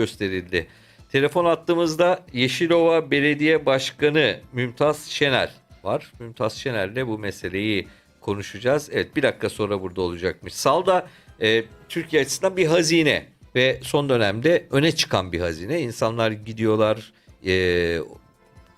gösterildi. Telefon attığımızda Yeşilova Belediye Başkanı Mümtaz Şener var. Mümtaz Şener'le bu meseleyi konuşacağız. Evet bir dakika sonra burada olacakmış. Salda e, Türkiye açısından bir hazine ve son dönemde öne çıkan bir hazine. İnsanlar gidiyorlar, e,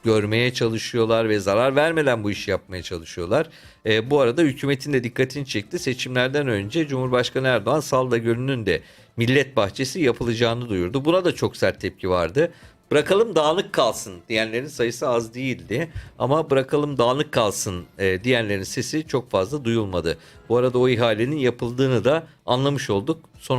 görmeye çalışıyorlar ve zarar vermeden bu işi yapmaya çalışıyorlar. E, bu arada hükümetin de dikkatini çekti. Seçimlerden önce Cumhurbaşkanı Erdoğan Salda Gölü'nün de millet bahçesi yapılacağını duyurdu. Buna da çok sert tepki vardı. Bırakalım dağınık kalsın diyenlerin sayısı az değildi. Ama bırakalım dağınık kalsın e, diyenlerin sesi çok fazla duyulmadı. Bu arada o ihalenin yapıldığını da anlamış olduk. Son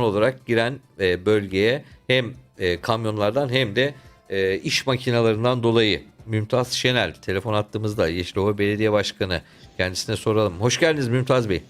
olarak giren e, bölgeye hem e, kamyonlardan hem de e, iş makinalarından dolayı Mümtaz Şenel telefon attığımızda Yeşilova Belediye Başkanı kendisine soralım. Hoş geldiniz Mümtaz Bey.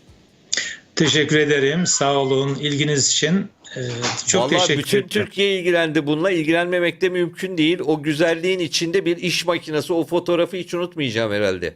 Teşekkür ederim. Sağ olun ilginiz için. Ee, çok Vallahi teşekkür bütün ederim. Türkiye ilgilendi bununla. İlgilenmemek de mümkün değil. O güzelliğin içinde bir iş makinesi. O fotoğrafı hiç unutmayacağım herhalde.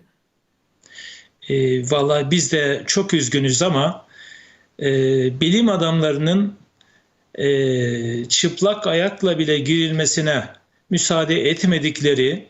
Ee, vallahi biz de çok üzgünüz ama e, bilim adamlarının e, çıplak ayakla bile girilmesine müsaade etmedikleri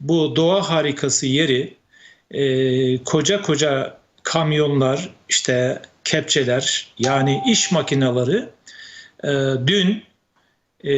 bu doğa harikası yeri e, koca koca kamyonlar işte kepçeler yani iş makineleri e, dün e,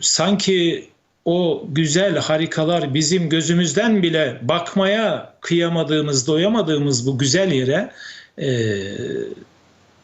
sanki o güzel harikalar bizim gözümüzden bile bakmaya kıyamadığımız, doyamadığımız bu güzel yere e,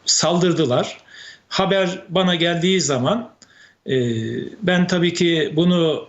saldırdılar. Haber bana geldiği zaman e, ben tabii ki bunu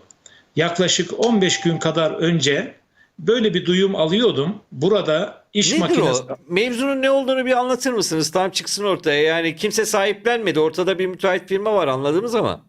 yaklaşık 15 gün kadar önce böyle bir duyum alıyordum. Burada iş Nedir makinesi o? Mevzunun ne olduğunu bir anlatır mısınız? Tam çıksın ortaya. Yani kimse sahiplenmedi. Ortada bir müteahhit firma var anladığımız ama.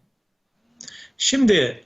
Şimdi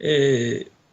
e,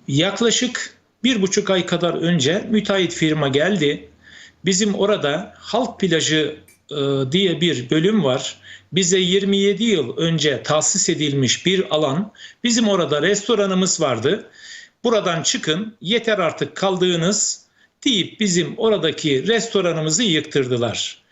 yaklaşık bir buçuk ay kadar önce müteahhit firma geldi. Bizim orada halk plajı e, diye bir bölüm var. Bize 27 yıl önce tahsis edilmiş bir alan. Bizim orada restoranımız vardı. Buradan çıkın yeter artık kaldığınız deyip bizim oradaki restoranımızı yıktırdılar.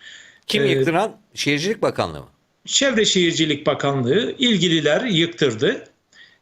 Kim Ee, yıktıran? Şehircilik Bakanlığı mı? Çevre Şehircilik Bakanlığı ilgililer yıktırdı.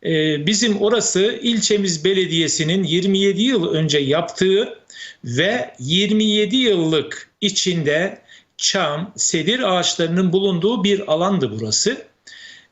Ee, bizim orası ilçemiz belediyesinin 27 yıl önce yaptığı ve 27 yıllık içinde çam, sedir ağaçlarının bulunduğu bir alandı burası.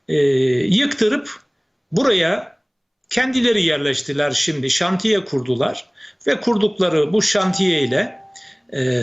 Ee, yıktırıp buraya kendileri yerleştiler şimdi şantiye kurdular ve kurdukları bu şantiye ile e,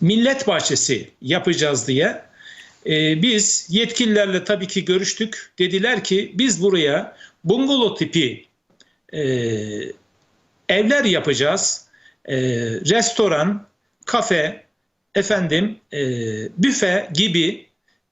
millet bahçesi yapacağız diye ee, biz yetkililerle tabii ki görüştük. Dediler ki biz buraya bungalov tipi e, evler yapacağız. E, restoran, kafe, efendim e, büfe gibi,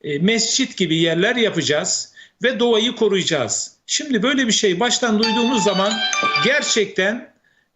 e, mescit gibi yerler yapacağız ve doğayı koruyacağız. Şimdi böyle bir şey baştan duyduğumuz zaman gerçekten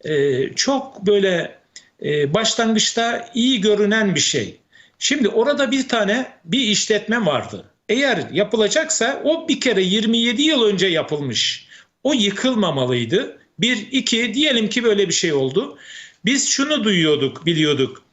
e, çok böyle e, başlangıçta iyi görünen bir şey. Şimdi orada bir tane bir işletme vardı. Eğer yapılacaksa o bir kere 27 yıl önce yapılmış. O yıkılmamalıydı. Bir, iki diyelim ki böyle bir şey oldu. Biz şunu duyuyorduk, biliyorduk.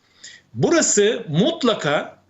Burası mutlaka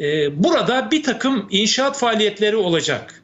e, burada bir takım inşaat faaliyetleri olacak.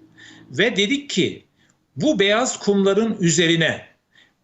Ve dedik ki bu beyaz kumların üzerine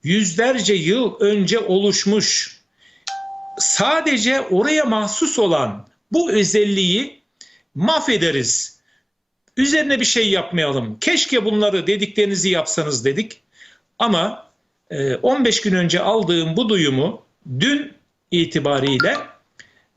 yüzlerce yıl önce oluşmuş sadece oraya mahsus olan bu özelliği mahvederiz. Üzerine bir şey yapmayalım. Keşke bunları dediklerinizi yapsanız dedik. Ama e, 15 gün önce aldığım bu duyumu dün itibariyle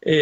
e,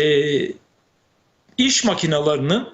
iş makinalarının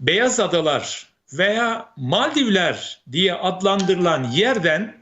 Beyaz Adalar veya Maldivler diye adlandırılan yerden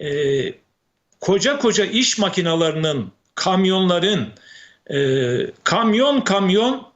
e, koca koca iş makinalarının, kamyonların, e, kamyon kamyon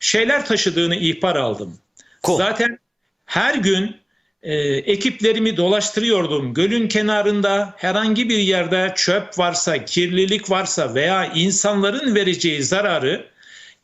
şeyler taşıdığını ihbar aldım. Ko- Zaten her gün e, ekiplerimi dolaştırıyordum. Gölün kenarında herhangi bir yerde çöp varsa, kirlilik varsa veya insanların vereceği zararı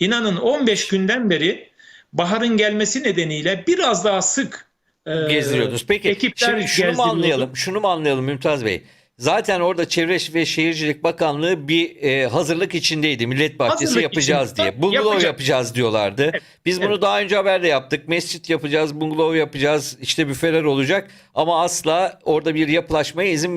inanın 15 günden beri baharın gelmesi nedeniyle biraz daha sık Gezdiriyordunuz. Peki ekipler şimdi şunu mu anlayalım? Şunu mu anlayalım Mümtaz Bey? zaten orada Çevre ve Şehircilik Bakanlığı bir e, hazırlık içindeydi. Millet bahçesi Hazırlık yapacağız içinde. diye. Bungalov Yapacak. yapacağız diyorlardı. Biz bunu evet. daha önce haberde yaptık. Mescit yapacağız, bungalov yapacağız, işte büfeler olacak ama asla orada bir yapılaşmaya izin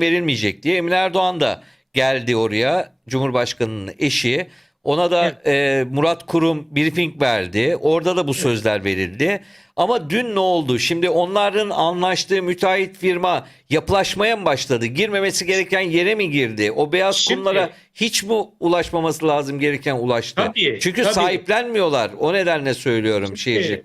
verilmeyecek diye. Emine Erdoğan da geldi oraya. Cumhurbaşkanının eşi. Ona da e, Murat Kurum briefing verdi. Orada da bu sözler verildi. Ama dün ne oldu? Şimdi onların anlaştığı müteahhit firma yapılaşmaya mı başladı? Girmemesi gereken yere mi girdi? O beyaz Şimdi- kumlara hiç mi ulaşmaması lazım gereken ulaştı? Tabii, Çünkü tabii. sahiplenmiyorlar. O nedenle söylüyorum Şehircilik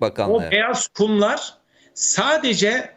Bakanlığı. O beyaz kumlar sadece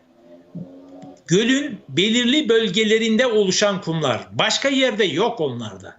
gölün belirli bölgelerinde oluşan kumlar. Başka yerde yok onlarda.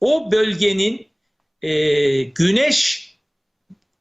O bölgenin e, güneş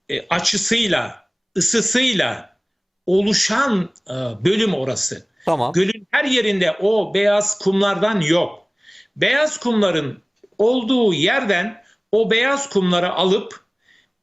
e, açısıyla, ısısıyla oluşan e, bölüm orası. Tamam. Gölün her yerinde o beyaz kumlardan yok. Beyaz kumların olduğu yerden o beyaz kumları alıp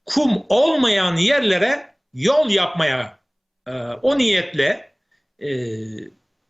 kum olmayan yerlere yol yapmaya e, o niyetle e,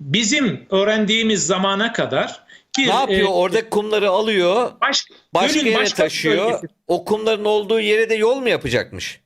bizim öğrendiğimiz zamana kadar Ne yapıyor? e, Orada kumları alıyor, baş- başka gölün yere başka taşıyor. bölgesi- O kumların olduğu yere de yol mu yapacakmış?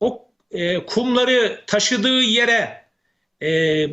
o e, kumları taşıdığı yere e,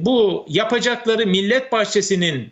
bu yapacakları millet bahçesinin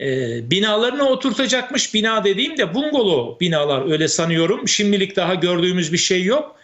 e, binalarını oturtacakmış. Bina dediğim de bungalov binalar öyle sanıyorum. Şimdilik daha gördüğümüz bir şey yok.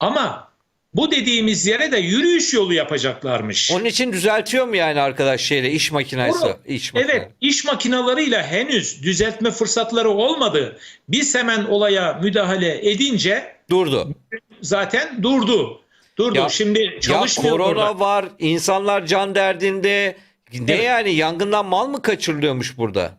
Ama bu dediğimiz yere de yürüyüş yolu yapacaklarmış. Onun için düzeltiyor mu yani arkadaş şeyle iş makinesi? Doğru. iş makine. Evet, iş makinalarıyla henüz düzeltme fırsatları olmadı. Biz hemen olaya müdahale edince Durdu. zaten durdu. Durdu. Ya- Şimdi Ya çalışmıyor korona orada. var, insanlar can derdinde. Ne Evet. yani yangından mal mı kaçırılıyormuş burada?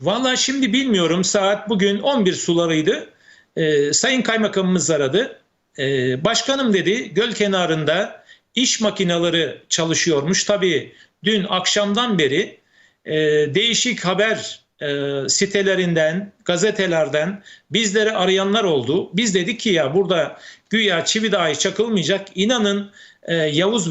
Vallahi şimdi bilmiyorum. Saat bugün 11 sularıydı. Ee, Sayın Kaymakamımız aradı. Ee, başkanım dedi göl kenarında iş makineleri çalışıyormuş. Tabii dün akşamdan beri e, değişik haber e, sitelerinden, gazetelerden bizleri arayanlar oldu. Biz dedik ki ya burada güya çivi dahi çakılmayacak. İnanın e, Yavuz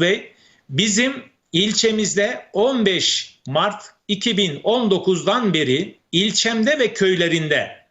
Bey bizim ilçemizde 15 Mart 2019'dan beri ilçemde ve köylerinde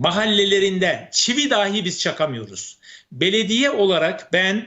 mahallelerinde çivi dahi biz çakamıyoruz. Belediye olarak ben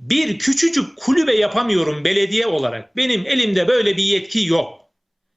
bir küçücük kulübe yapamıyorum belediye olarak. Benim elimde böyle bir yetki yok.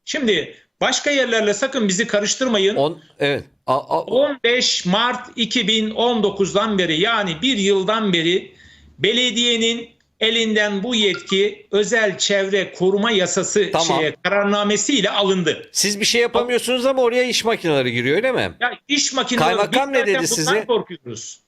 Şimdi başka yerlerle sakın bizi karıştırmayın. On, evet. A- a- 15 Mart 2019'dan beri yani bir yıldan beri belediyenin elinden bu yetki özel çevre koruma yasası Tamam. şeye, kararnamesiyle alındı. siz bir şey yapamıyorsunuz ama oraya iş makineleri giriyor öyle mi? Ya iş makineleri Kaymakam ne dedi size? korkuyoruz.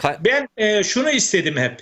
Ka- Ben e, şunu istedim hep.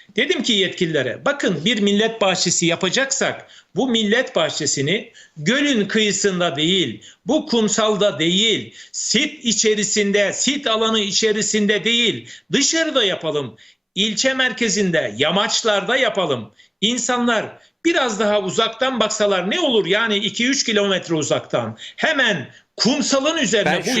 Dedim ki yetkililere bakın bir millet bahçesi yapacaksak bu millet bahçesini gölün kıyısında değil, bu kumsalda değil, sit içerisinde, sit alanı içerisinde değil, dışarıda yapalım. İlçe merkezinde, yamaçlarda yapalım. İnsanlar biraz daha uzaktan baksalar ne olur? Yani 2-3 kilometre uzaktan. Hemen kumsalın üzerine Ben bu şuna-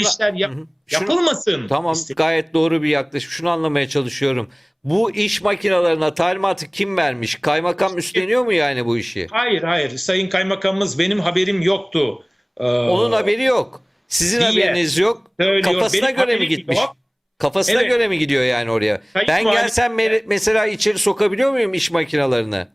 işler yap-. Şunu- yapılmasın. Tamam istedim. gayet doğru bir yaklaşım. Şunu anlamaya çalışıyorum. Bu iş makinelerine talimatı kim vermiş? Kaymakam üstleniyor mu yani bu işi? Hayır hayır Sayın Kaymakamımız benim haberim yoktu. Ee, Onun haberi yok. Sizin diye haberiniz yok. Kafasına Benim göre mi gitmiş? yok. Kafasına Evet. göre mi gidiyor yani oraya? Sayın ben Valim- gelsem me- mesela içeri sokabiliyor muyum iş makinelerini?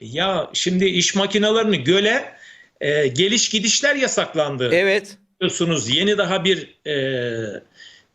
Ya şimdi iş makinelerini göle e, geliş gidişler yasaklandı. Evet. Biliyorsunuz yeni daha bir e,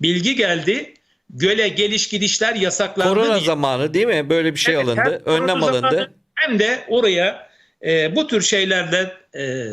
bilgi geldi. Göle geliş gidişler yasaklandı. Korona diye. zamanı değil mi? Böyle bir şey Evet, hem alındı. korona Önlem zamanı alındı. Hem de oraya e, bu tür şeylerle e,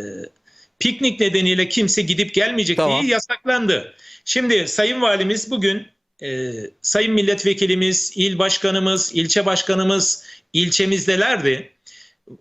piknik nedeniyle kimse gidip gelmeyecek Tamam. diye yasaklandı. Şimdi Sayın Valimiz bugün e, Sayın Milletvekilimiz, il başkanımız, ilçe başkanımız ilçemizdelerdi.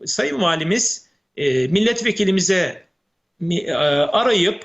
Sayın Valimiz e, milletvekilimize mi- e, arayıp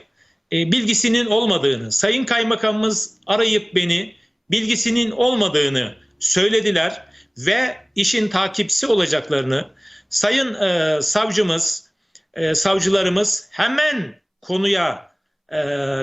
e, bilgisinin olmadığını, Sayın Kaymakamımız arayıp beni bilgisinin olmadığını söylediler ve işin takipçisi olacaklarını Sayın e, savcımız, e, savcılarımız hemen konuya e,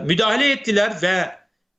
müdahale ettiler ve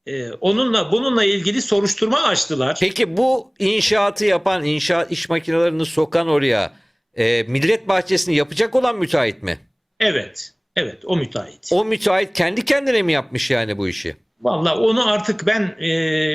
e, onunla bununla ilgili soruşturma açtılar. Peki bu inşaatı yapan, inşaat iş makinelerini sokan oraya e, millet bahçesini yapacak olan müteahhit mi? Evet, Evet o müteahhit. O müteahhit kendi kendine mi yapmış yani bu işi? Vallahi onu artık ben e,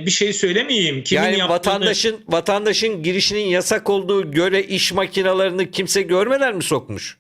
bir şey söylemeyeyim. Kimin yani yaptığını- vatandaşın vatandaşın girişinin yasak olduğu göre iş makinalarını kimse görmeden mi sokmuş?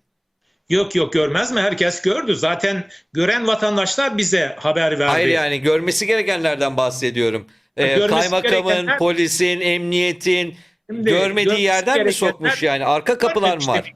Yok yok görmez mi? Herkes gördü. Zaten gören vatandaşlar bize haber verdi. Hayır yani görmesi gerekenlerden bahsediyorum. Ee, Görmesi kaymakamın, gerekenler- polisin, emniyetin Şimdi görmediği yerden mi sokmuş yani? Arka kapılar mı var?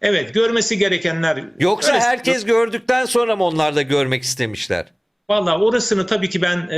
Evet görmesi gerekenler. Yoksa Öyle- herkes gördükten sonra mı onlar da görmek istemişler? Vallahi orasını tabii ki ben e,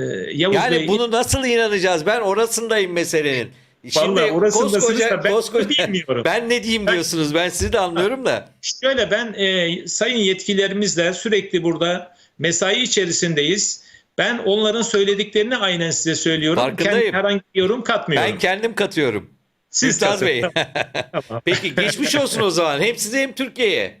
Yavuz Yani Bey bunu nasıl inanacağız? Ben orasındayım meselenin. Şimdi Vallahi koskoca, da ben koskoca, bilmiyorum. ben ne diyeyim Ben- diyorsunuz. Ben sizi de anlıyorum da. Şöyle ben e, sayın yetkililerimizle sürekli burada mesai içerisindeyiz. Ben onların söylediklerini aynen size söylüyorum. Farkındayım. Kendi herhangi bir yorum katmıyorum. Ben kendim katıyorum. Siz katın. Bey. Tamam. Peki geçmiş olsun o zaman. Hem size hem Türkiye'ye.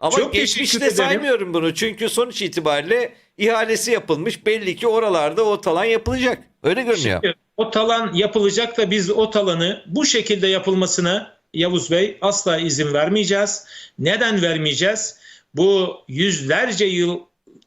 Ama Çok geçmişte saymıyorum bunu. Çünkü sonuç itibariyle ihalesi yapılmış. Belli ki oralarda o talan yapılacak. Öyle görünüyor. Şimdi o talan yapılacak da biz o talanı bu şekilde yapılmasına Yavuz Bey asla izin vermeyeceğiz. Neden vermeyeceğiz? Bu yüzlerce yıl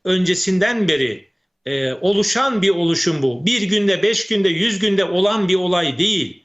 öncesinden beri e, oluşan bir oluşum bu. Bir günde, beş günde, yüz günde olan bir olay değil.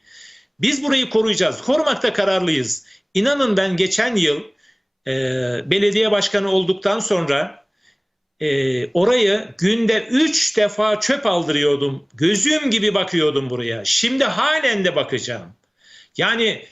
Biz burayı koruyacağız. Korumakta kararlıyız. İnanın ben geçen yıl e, belediye başkanı olduktan sonra e, orayı günde 3 defa çöp aldırıyordum. Gözüm gibi bakıyordum buraya. Şimdi halen de bakacağım. Yani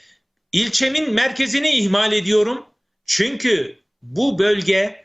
ilçemin merkezini ihmal ediyorum. Çünkü bu bölge,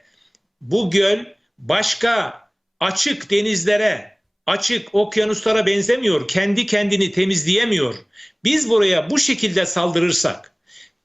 bu göl başka açık denizlere, açık okyanuslara benzemiyor. Kendi kendini temizleyemiyor. Biz buraya bu şekilde saldırırsak,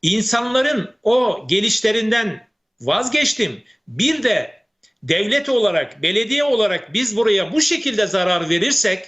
insanların o gelişlerinden vazgeçtim. Bir de devlet olarak, belediye olarak biz buraya bu şekilde zarar verirsek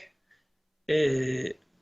e,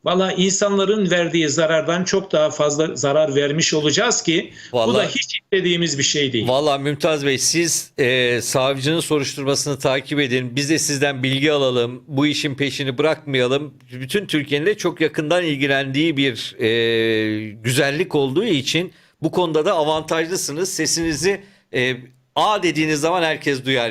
valla insanların verdiği zarardan çok daha fazla zarar vermiş olacağız ki bu da Vallahi- hiç istediğimiz bir şey değil. Valla Mümtaz Bey siz e, savcının soruşturmasını takip edin. Biz de sizden bilgi alalım. Bu işin peşini bırakmayalım. Bütün Türkiye'nin de çok yakından ilgilendiği bir e, güzellik olduğu için bu konuda da avantajlısınız. Sesinizi e, A dediğiniz zaman herkes duyar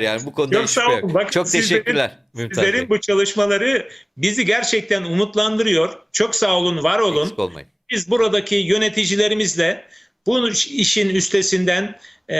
yani. Bu konuda Çok hiç şüphe yok. Bak, çok sizlerin- teşekkürler Mümtaz Bey. Sizlerin bu çalışmaları bizi gerçekten umutlandırıyor. Çok sağ olun, var olun. Eksik olmayın. Biz buradaki yöneticilerimizle bu işin üstesinden e,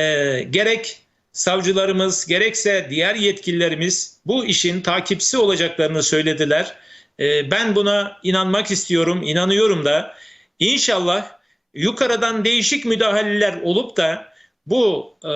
gerek savcılarımız gerekse diğer yetkililerimiz bu işin takipçisi olacaklarını söylediler. E, ben buna inanmak istiyorum, inanıyorum da inşallah yukarıdan değişik müdahaleler olup da bu e,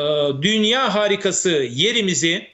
dünya harikası yerimizi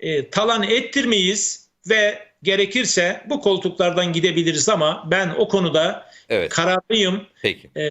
e, talan ettirmeyiz ve gerekirse bu koltuklardan gidebiliriz ama ben o konuda Evet kararlıyım. peki. Ee,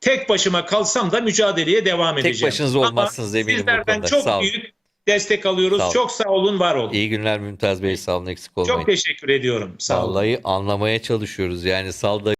tek başıma kalsam da mücadeleye devam Tek edeceğim. başınıza Ama olmazsınız eminim bu Sizlerden çok Sağ olun. büyük destek alıyoruz. Sağ olun. Çok sağ olun, var olun. İyi günler Mümtaz Bey sağ olun eksik olmayın. Çok teşekkür ediyorum. Sağ olun. Vallahi anlamaya çalışıyoruz. Yani salda